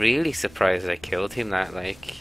really surprised I killed him that, like...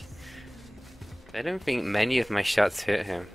I don't think many of my shots hit him.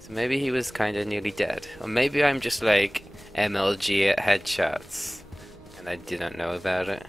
So maybe he was kind of nearly dead. Or maybe I'm just like MLG at headshots. And I didn't know about it.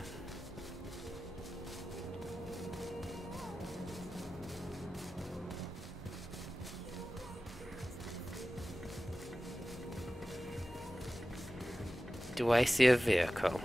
Do I see a vehicle?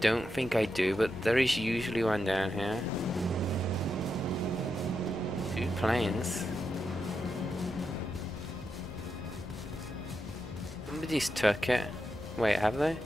Don't think I do, but there is usually one down here. Two planes. Somebody's took it. Wait, have they?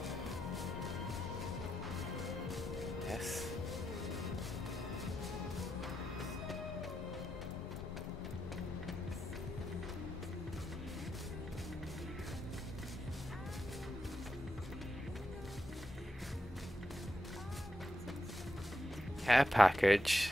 Care package.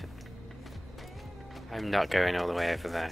I'm not going all the way over there.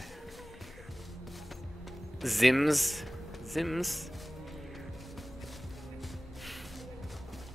Zims. Zims.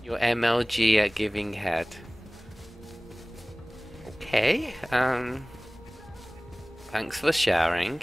Your MLG at giving head. Okay, um... Thanks for sharing.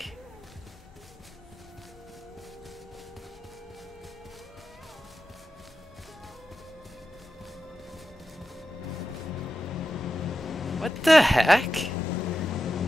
The heck?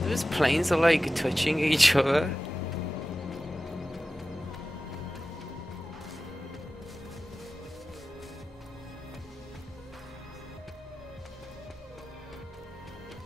Those planes are like touching each other.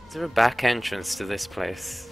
Is there a back entrance to this place?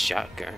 Shotgun.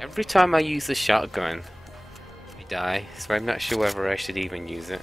Every time I use the shotgun, I die, so I'm not sure whether I should even use it.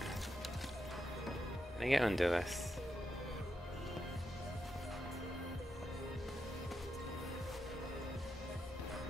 Can I get under this?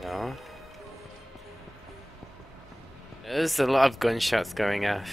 No. There's a lot of gunshots going off.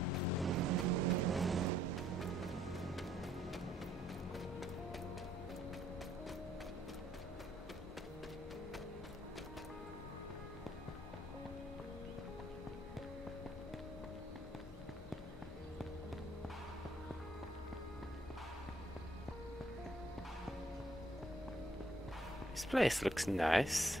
This place looks nice.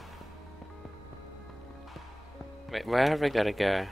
Wait, where have I gotta go?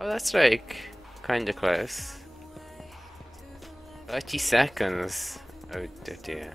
Oh, that's like kinda close. 30 seconds. Oh dear.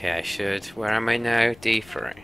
Okay, I should. Where am I now? D3.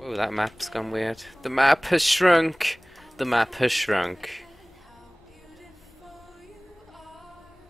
Oh, that map's gone weird. The map has shrunk! The map has shrunk.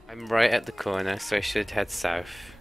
I'm right at the corner, so I should head south.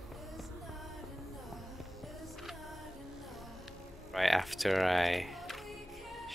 Right after I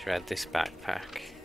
shred this backpack.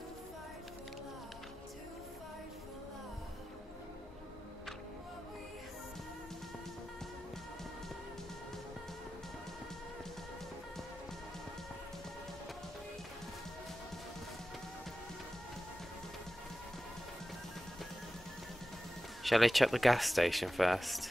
Shall I check the gas station first?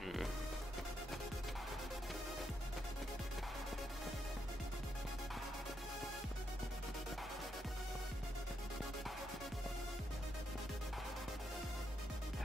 Hmm.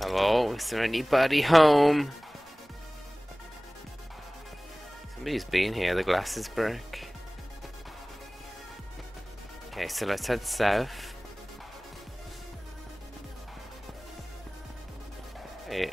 Hello, is there anybody home? Somebody's been here, the glass is broke. Okay, so let's head south. I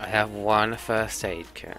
have one first aid kit.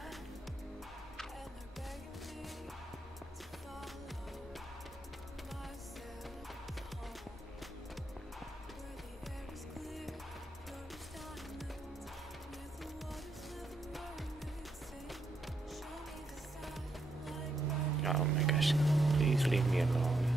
Leave me alone.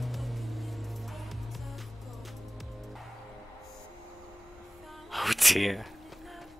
Oh dear.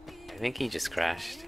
I think he just crashed.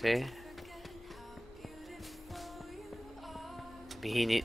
Did? Maybe he need...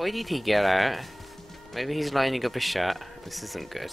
Why did he get out? Maybe he's lining up a shot. This isn't good.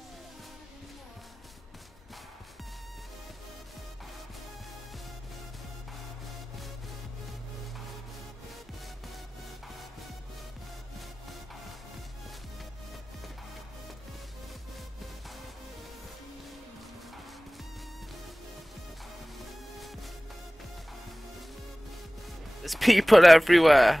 There's people everywhere.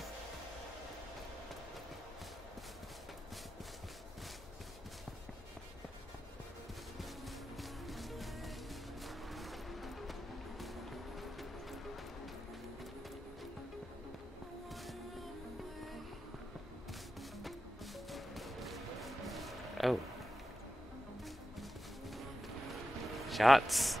Shots.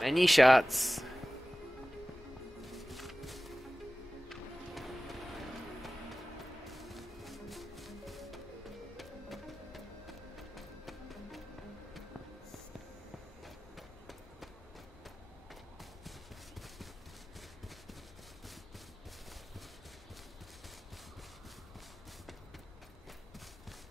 Many shots.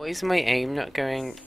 Why is my aim not going?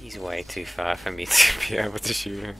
He's way too far for me to be able to shoot him.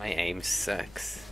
My aim sucks.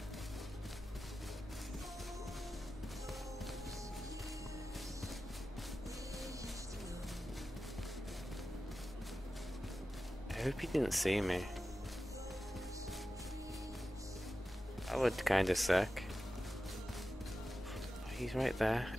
I hope he didn't see me. That would kinda suck. He's right there.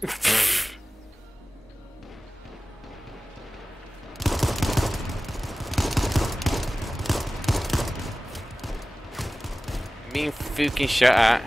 Being fucking shot at.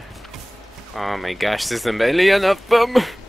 Oh my gosh, there's a million of them!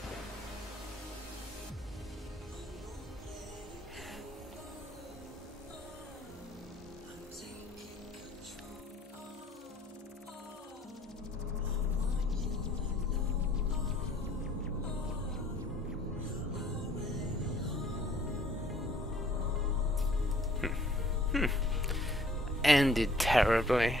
Ended terribly.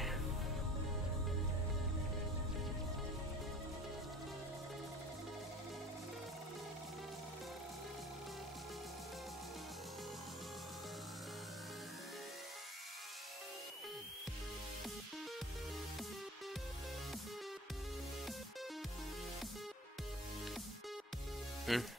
Hmm.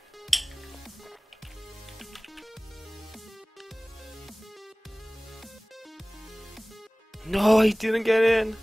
No, he didn't get in.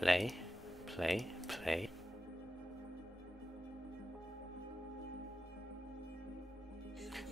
Play, play, play.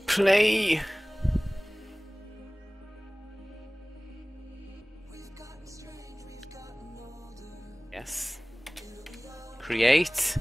Play! Yes. Create.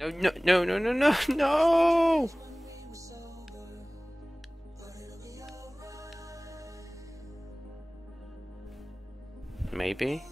No, no, no, no, no, no, no! Maybe?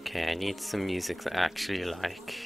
Okay, I need some music that I actually like.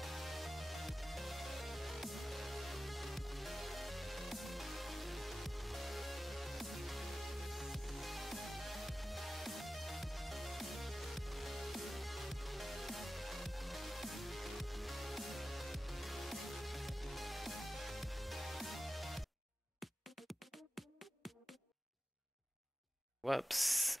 Whoops.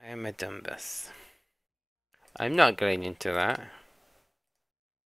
I am a dumbass. I'm not going into that.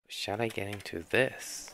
Shall I get into this?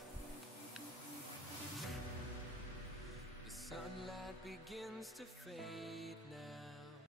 The sunlight begins to fade now,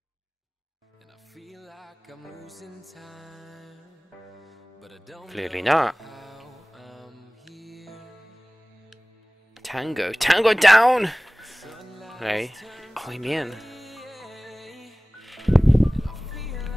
and I feel like I'm losing time, but I don't Clearly not. how I'm here. Tango. Tango down! Right. Oh, I'm in.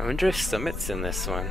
Wonder if Summit's in this one.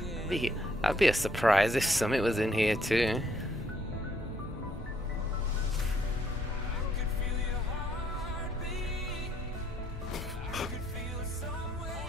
That'd be, that'd be a surprise if Summit was in here too.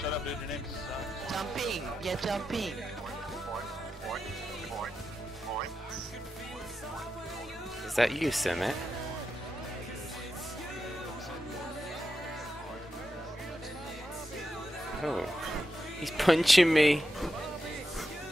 Up, dude. Your name's uh, Jumping, yeah, jumping. Is that you, Summit? Oh, he's punching me.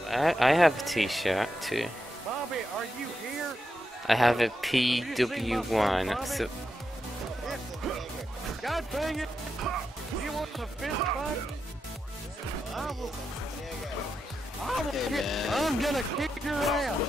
I, I have a t-shirt too. Bobby, are you here? I have a PW1. So God dang it! You want some fist fight? I will. I will kick, I'm gonna kick your ass.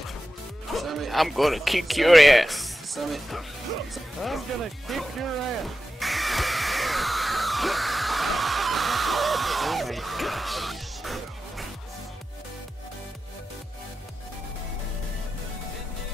I'm gonna kick your ass. I'm gonna kick your ass.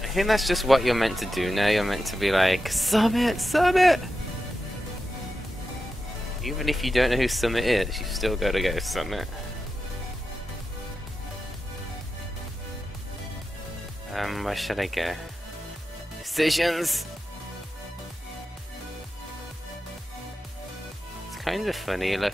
I think that's just what you're meant to do now. You're meant to be like, Summit, Summit! Even if you don't know who Summit is, you still gotta go Summit. Um, where should I go? Decisions! It's kind of funny, look.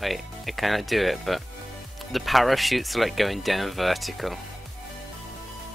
I, I cannot do it, but the parachutes are like going down vertical.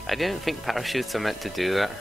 I didn't think parachutes are meant to do that.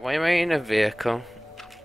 Why am I in a vehicle?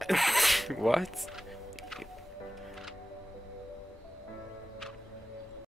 what?